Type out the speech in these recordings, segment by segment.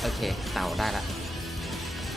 โอเคเต่าได้ละ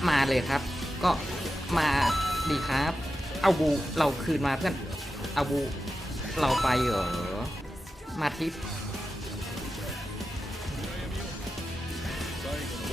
มาเลยครับ ก็มาดีครับ เอาบูเราคืนมาเพื่อน เอาบูเราไปเหรอ มาทิป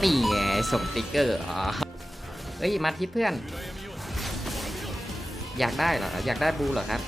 นี่ไงส่งติ๊กเกอร์อ๋อเฮ้ย มาทิปเพื่อน อยากได้เหรอ อยากได้บูเหรอครับ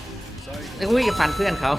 อุ้ยฟันเพื่อนเขา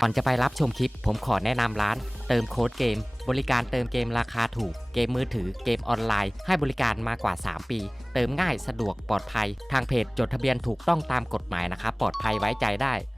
ก่อนจะไปรับชมคลิป ผมขอแนะนำร้าน เติมโค้ดเกม บริการเติมเกมราคาถูก เกมมือถือเกมออนไลน์ ให้บริการมากว่า 3 ปี เติมง่ายสะดวกปลอดภัย ทางเพจจดทะเบียนถูกต้องตามกฎหมายนะครับ ปลอดภัยไว้ใจได้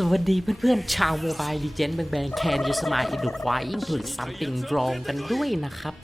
สวัสดีเพื่อนๆ ชาวโมบายลีเจนด์แบงๆแคนยูสมาอิดูควายอิงถึงซัมติงรองกันด้วยนะครับ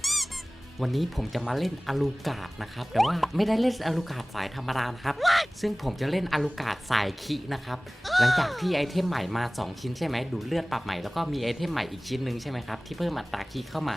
วันนี้ผมจะมาเล่นอลูกาดนะครับ แต่ว่าไม่ได้เล่นอลูกาดสายธรรมดานะครับ ซึ่งผมจะเล่นอลูกาดสายคินะครับ หลังจากที่ไอเทมใหม่มา 2 ชิ้นใช่ไหมดูเลือดปรับใหม่แล้วก็มีไอเทมใหม่อีกชิ้นหนึ่งใช่ไหมครับที่เพิ่มอัตราคีเข้ามา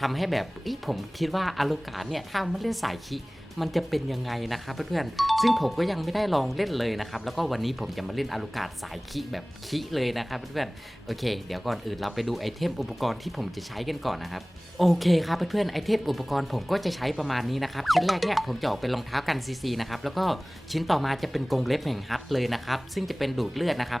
ทำให้แบบอผมคิดว่าอลูกาดเนี่ยถ้ามันเล่นสายคิ มันจะเป็นยังไงนะครับเพื่อนๆซึ่งผมก็ยังไม่ได้ลองเล่นเลยนะครับแล้วก็วันนี้ผมจะมาเล่นอลูกาดสายคิแบบคิเลยนะครับเพื่อนๆโอเค เดี๋ยวก่อนอื่นเราไปดูไอเทมอุปกรณ์ที่ผมจะใช้กันก่อนนะครับโอเคครับเพื่อนๆไอเทมอุปกรณ์ผมก็จะใช้ประมาณนี้นะครับชิ้นแรกเนี่ยผมจะออกเป็นรองเท้ากันซีซีนะครับแล้วก็ชิ้นต่อมาจะเป็นกรงเล็บแห่งฮัทเลยนะครับซึ่งจะเป็นดูดเลือดนะครับ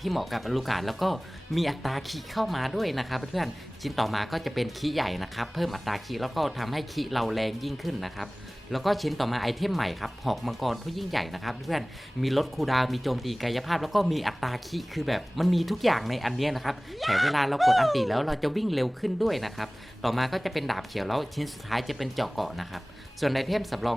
ที่เหมาะกับอลูกาดแล้วก็มีอัตราคีเข้ามาด้วยนะครับเพื่อนๆชิ้นต่อมาก็จะเป็นคีใหญ่นะครับเพิ่มอัตราคีแล้วก็ทำให้คีเราแรงยิ่งขึ้นนะครับ แล้วก็ชิ้นต่อมาไอเทมใหม่ครับหอกมังกรผู้ยิ่งใหญ่นะครับเพื่อนมีลดคูดาวมีโจมตีกายภาพ แล้วก็มีอัตราคีคือแบบมันมีทุกอย่างในอันเนี้ยนะครับแถมเวลาเรากดอันติแล้วเราจะวิ่งเร็วขึ้นด้วยนะครับต่อมาก็จะเป็นดาบเขียวแล้วชิ้นสุดท้ายจะเป็นเจาะเกาะนะครับส่วนไอเทมสำรอง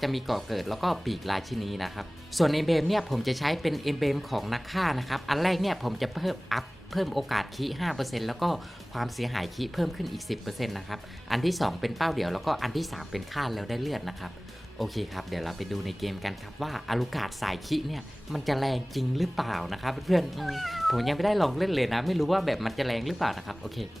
จะมีเกาะเกิดแล้วก็ปีกราชินีนะครับส่วนเอมเบมเนี่ยผมจะใช้เป็นเอมเบมของนักฆ่านะครับอันแรกเนี่ยผมจะเพิ่มอัพเพิ่มโอกาสคี5%แล้วก็ความเสียหายคีเพิ่มขึ้นอีก 10%นะครับ อันที่ 2 เป็นเป้าเดี่ยว แล้วก็อันที่ 3 เป็นฆ่าแล้วได้เลือดนะครับ โอเคครับ เดี๋ยวเราไปดูในเกมกันครับว่าอารุกาดสายคิเนี่ยมันจะแรงจริงหรือเปล่านะครับเพื่อนๆผมยังไม่ได้ลองเล่นเลยนะ ไม่รู้ว่าแบบมันจะแรงหรือเปล่านะครับโอเค เ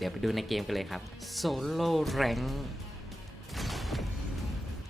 ดี๋ยวไปดูในเกมกันเลยครับโซโล่แรง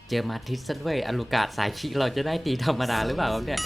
เจอมาทิสซะด้วยอารุกาดสายคิเราจะได้ตีธรรมดาหรือเปล่าครับเนี่ย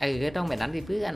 เออต้องแบบนั้นดิเพื่อน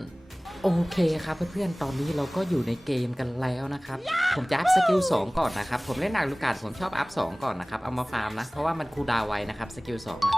โอเคครับเพื่อนๆ ตอนนี้เราก็อยู่ในเกมกันแล้วนะครับ ผมจะอัพสกิล2ก่อนนะครับ ผมเล่นหนาลูกาดผมชอบอัพ2ก่อนนะครับ เอามาฟาร์มนะ เพราะว่ามันคูลดาวน์ไวนะครับสกิล2นะ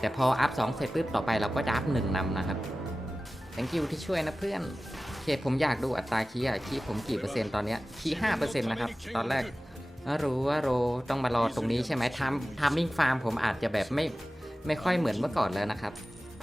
แต่พออัพ2เสร็จปุ๊บต่อไปเราก็จะอัพ1นำนะครับ thank you ที่ช่วยนะเพื่อนโอเคผมอยากดูอัตราคีย์อะคีย์ผมกี่เปอร์เซ็นต์ตอนเนี้ยคีย์5เปอร์เซ็นต์นะครับ ตอนแรกรู้ว่าโรต้องมารอตรงนี้ใช่ไหมทำทามมิ่งฟาร์มผมอาจจะแบบไม่ไม่ค่อยเหมือนเมื่อก่อนแล้วนะครับ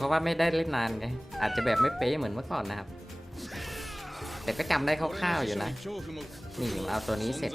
ราะว่าไม่ได้เล่นนานไง อาจจะแบบไม่เป๊ะเหมือนเมื่อก่อนนะครับ แต่ก็จำได้คร่าวๆอยู่นะ นี่ผมเอาตัวนี้เสร็จ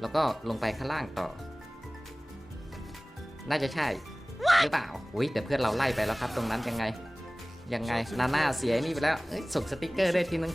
แล้วก็ลงไปข้างล่างต่อ น่าจะใช่ หรือเปล่า อุ้ยแต่เพื่อนเราไล่ไปแล้วครับ ตรงนั้นยังไง ยังไง นาน่าเสียนี่ไปแล้วเอ้ยส่งสติกเกอร์ได้ทีนึง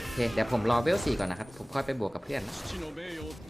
โอเคเดี๋ยวผมรอเวลสี่ก่อนนะครับ ผมค่อยไปบวกกับเพื่อนนะ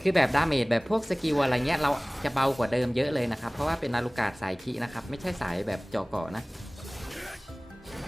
คือแบบดาเมจแบบพวกสกิลอะไรเงี้ยเราจะเบากว่าเดิมเยอะเลยนะครับ เพราะว่าเป็นนาฬิกาสายคีนะครับ ไม่ใช่สายแบบจาะเกาะนะ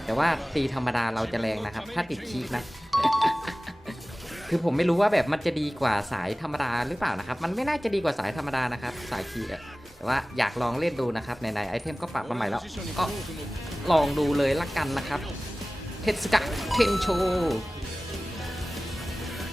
แต่ว่าตีธรรมดาเราจะแรงนะครับ ถ้าติดคีนะ คือผมไม่รู้ว่าแบบมันจะดีกว่าสายธรรมดาหรือเปล่านะครับ มันไม่น่าจะดีกว่าสายธรรมดานะครับ สายคีอะแต่ว่าอยากลองเล่นดูนะครับในไอเทมก็ปรับมาใหม่แล้ว ก็ลองดูเลยละกันนะครับ เทสกะเทนโช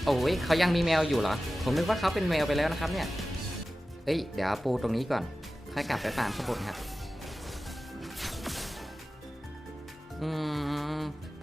โอ้ยเขายังมีแมวอยู่เหรอ ผมนึกว่าเขาเป็นแมวไปแล้วนะครับเนี่ย เอ้ย เดี๋ยวปูตรงนี้ก่อน ค่อยกลับไปฟาร์มข้างบนครับ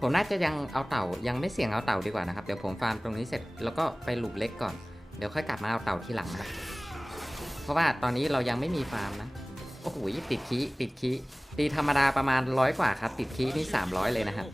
ผมน่าจะยังเอาเต่ายังไม่เสี่ยงเอาเต่าดีกว่านะครับ เดี๋ยวผมฟาร์มตรงนี้เสร็จแล้วก็ไปหลุมเล็กก่อน เดี๋ยวค่อยกลับมาเอาเต่าทีหลังนะเพราะว่าตอนนี้เรายังไม่มีฟาร์มนะ โอ้โหติดคีติดคีตีธรรมดาประมาณร้อยกว่าครับ ติดคีนี่300 เลยนะครับ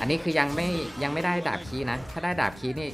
อันนี้คือยังไม่ยังไม่ได้ดาบคีนะ ถ้าได้ดาบคีนี่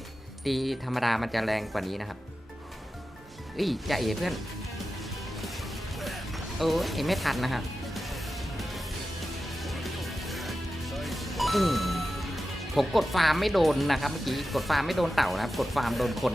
ตีธรรมดามันจะแรงกว่านี้นะครับอุ้ยจะเอเพื่อนโอ้ยไม่ทันนะครับ อืมผมกดฟาร์มไม่โดนนะครับเมื่อกี้กดฟาร์มไม่โดนเต่านะครับ กดฟาร์มโดนคน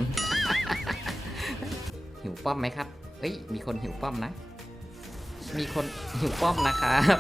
หิวป้อมไหมครับเอ้ยมีคนหิวป้อมนะ มีคนหิวป้อมนะครับ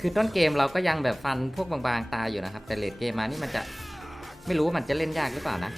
คือต้นเกมเราก็ยังแบบฟันพวกบางๆตายอยู่นะครับ แต่เลดเกมมานี่มันจะไม่รู้ว่ามันจะเล่นยากหรือเปล่านะ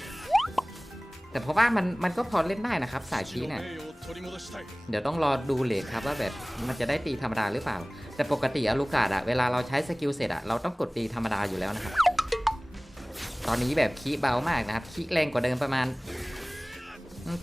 แต่เพราะว่ามันมันก็พอเล่นได้นะครับ สายชี้เนี่ย เดี๋ยวต้องรอดูเลทครับว่าแบบมันจะได้ตีธรรมดาหรือเปล่า แต่ปกติอลูกาดอะเวลาเราใช้สกิลเสร็จอะเราต้องกดตีธรรมดาอยู่แล้วนะครับ ตอนนี้แบบคีเบามากนะครับคีแรงกว่าเดิมประมาณ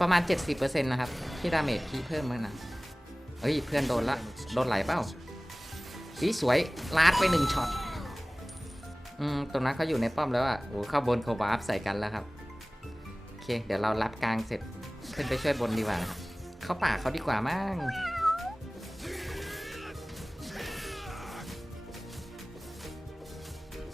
ประมาณ 70%นะครับที่ดาเมจคีเพิ่มมานะเฮ้ยเพื่อนโดนละโดนไหลเปล่าสีสวยลาดไปหนึ่งช็อตอืมตรงนั้นเขาอยู่ในป้อมแล้วอะโอ้เข้าบนเขาวาร์ปใส่กันแล้วครับ โอเค เดี๋ยวเรารับกลางเสร็จขึ้นไปช่วยบนดีกว่านะครับ เข้าป่าเขาดีกว่ามั้ง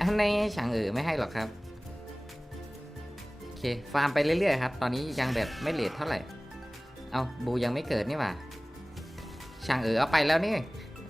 อันนี้ช่างเออไม่ให้หรอกครับ โอเค ฟาร์มไปเรื่อยๆครับ ตอนนี้ยังแบบไม่เลทเท่าไหร่ เอาบูยังไม่เกิดนี่หว่าช่างเออเอาไปแล้วนี่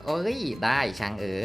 โอ้ย ได้ช่างเออ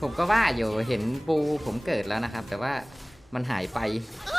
ผมก็ว่าอยู่เห็นบูผมเกิดแล้วนะครับ แต่ว่ามันหายไป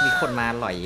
มีคนมาหล่อย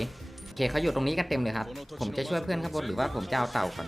เคเขาอยู่ตรงนี้กันเต็มเลยครับ ผมจะช่วยเพื่อนข้างบนหรือว่าผมจะเอาเต่าก่อน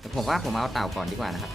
แต่ผมว่าผมเอาเต่าก่อนดีกว่านะครับ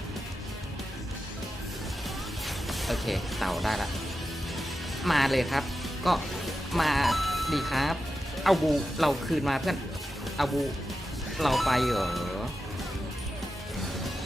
โอเค เต่าได้ละ มาเลยครับ ก็มาดีครับ เอาบูเราคืนมาเพื่อน เอาบูเราไปเหรอ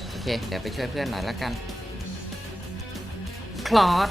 โอเค เดี๋ยวไปช่วยเพื่อนหน่อยละกัน คลอส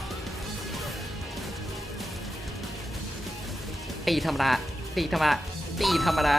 ตีธรรมดาตีธรรมดา ตีธรรมดา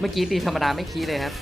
เมื่อกี้ตีธรรมดาไม่คีดเลยครับ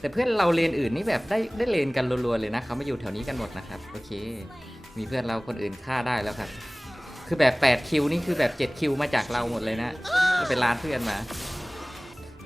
แต่เพื่อนเราเลนอื่นนี่แบบได้ได้เลนกันรัวๆเลยนะเขามาอยู่แถวนี้กันหมดนะครับ โอเค มีเพื่อนเราคนอื่นฆ่าได้แล้วครับ คือแบบ8คิวนี่คือแบบ7คิวมาจากเราหมดเลยนะเป็นร้านเพื่อนมา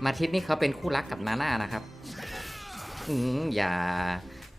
มาทิตนี่เขาเป็นคู่รักกับนาน่านะครับ อืมอย่า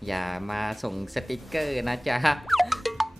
อย่ามาส่งสติกเกอร์นะจ๊ะ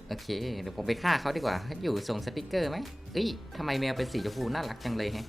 โอเค เดี๋ยวผมไปฆ่าเขาดีกว่า อยู่ส่งสติกเกอร์ไหมเอ้ยทำไมแมวเป็นสีชมพูน่ารักจังเลยแฮะ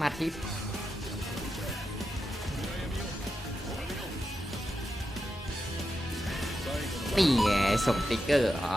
มาทิปนี่ไงส่งติกเกอร์อ๋อ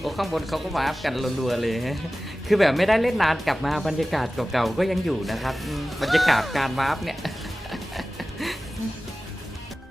โอ้ข้างบนเขาก็วาร์ปกันรัวๆเลยฮะคือแบบไม่ได้เล่นนานกลับมาบรรยากาศเก่าๆก็ยังอยู่นะครับ บรรยากาศการวาร์ปเนี่ย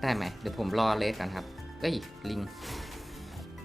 ได้ไหม เดี๋ยวผมรอเลสกันครับ เอ้ย ลิง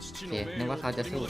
โอเคนึกว่าเขาจะสู้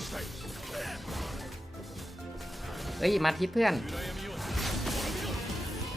เอ้ยมาทิปเพื่อน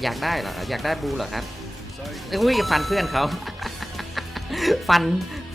อยากได้เหรอ อยากได้บูเหรอครับอุ้ยฟันเพื่อนเขา ฟัน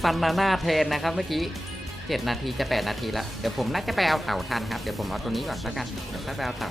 ฟันนาหน้าแทนนะครับ เมื่อกี้เจ็ดนาทีจะแปดนาทีแล้วเดี๋ยวผมน่าจะไปเอาเต่าทันครับ เดี๋ยวผมเอาตัวนี้ก่อนแล้วกันเดี๋ยวค่อยไปเอาเต่า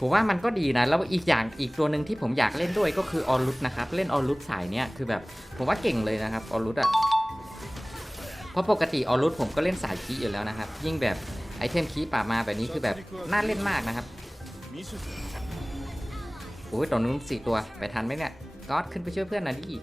ผมว่ามันก็ดีนะ แล้วอีกอย่างอีกตัวหนึ่งที่ผมอยากเล่นด้วยก็คือออรุสนะครับ เล่นออรุสสายเนี้ยคือแบบผมว่าเก่งเลยนะครับออรุสอะ เพราะปกติออรุสผมก็เล่นสายคีอยู่แล้วนะครับ ยิ่งแบบไอเทมคีป่ามาแบบนี้คือแบบน่าเล่นมากนะครับโอ้ยตอนนู้นสี่ตัวไปทันไหมเนี่ยก็อดขึ้นไปช่วยเพื่อนหน่อยดิ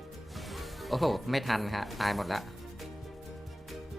โอ้โหไม่ทันฮะตายหมดละ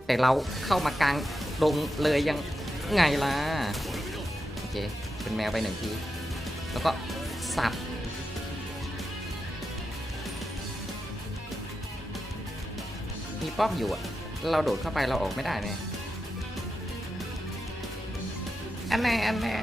แต่เราเข้ามากลางดงเลยยังไงล่ะโอเคเป็นแมวไปหนึ่งที แล้วก็สับมีป้อมอยู่อะ เราโดดเข้าไปเราออกไม่ได้เนี่ยอันแน่อันแน่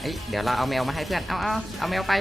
เฮ้ยเดี๋ยวเราเอาแมวมาให้เพื่อน เอาเอาเอาแมวไป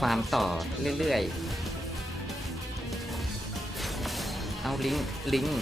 ฟาร์มต่อเรื่อยๆ เอาลิงก์ลิงก์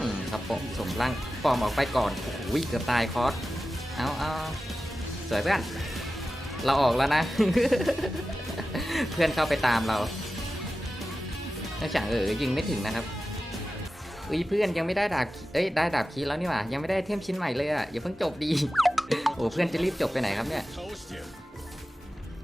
อืมครับผมสมร่างฟอร์มออกไปก่อนโอ้โหเกือบตายคอส เอาเอา สวยเพื่อน เราออกแล้วนะ เพื่อนเข้าไปตามเราถ้าฉางเออยิงไม่ถึงนะครับอุ้ยเพื่อนยังไม่ได้ดาบเอ้ยได้ดาบคีแล้วนี่หว่ายังไม่ได้เทมชิ้นใหม่เลยอะอย่าเพิ่งจบดีโอ้เพื่อนจะรีบจบไปไหนครับเนี่ย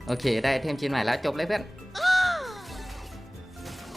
โอเค ได้เทมชิ้นใหม่แล้วจบเลยเพื่อน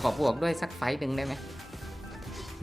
ขอบวกด้วยสักไฟหนึ่งได้ไหม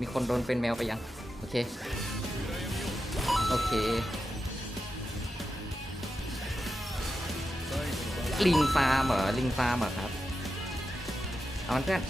มีคนโดนเป็นแมวไปยัง โอเค โอเค ลิงฟาร์มเหรอลิงฟาร์มเหรอครับ เอามันเพื่อน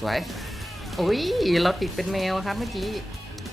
สวยอุ้ยเราติดเป็นแมวครับเมื่อกี้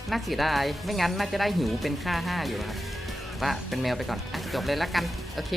น่าเสียดายไม่งั้นน่าจะได้หิวเป็นค่าห้าอยู่ครับว่าเป็นแมวไปก่อนอจบเลยละกัน โอเค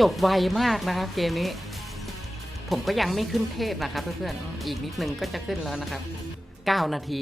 จบไวมากนะครับ เกมนี้ ผมก็ยังไม่ขึ้นเทพนะครับ เพื่อนๆอีกนิดนึงก็จะขึ้นแล้วนะครับ 9 นาที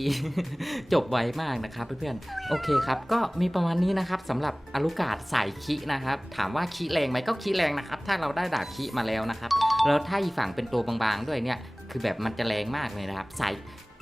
จบไวมากนะครับเพื่อนๆ โอเคครับ ก็มีประมาณนี้นะครับสำหรับอลูกาดสายคินะครับ ถามว่าคิแรงไหมก็คิแรงนะครับ ถ้าเราได้ดาบคิมาแล้วนะครับ แล้วถ้าอีฝั่งเป็นตัวบางๆ ด้วยเนี่ย คือแบบมันจะแรงมากเลยนะครับ สาย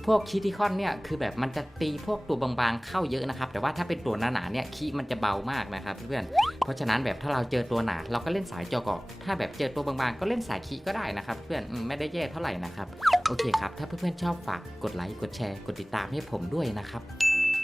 พวกคิติคอนเนี่ยคือแบบมันจะตีพวกตัวบางๆเข้าเยอะนะครับ แต่ว่าถ้าเป็นตัวหนาๆเนี่ยคิมันจะเบามากนะครับเพื่อนๆเพราะฉะนั้นแบบถ้าเราเจอตัวหนาเราก็เล่นสายจอกถ้าแบบเจอตัวบางๆก็เล่นสายคีก็ได้นะครับเพื่อนไม่ได้แย่เท่าไหร่นะครับโอเคครับถ้าเพื่อนๆชอบฝากกดไลค์กดแชร์กดติดตามให้ผมด้วยนะครับ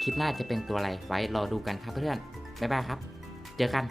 คลิปหน้าจะเป็นตัวอะไรไว้รอดูกันครับเพื่อนๆบ๊ายบายครับ เจอกัน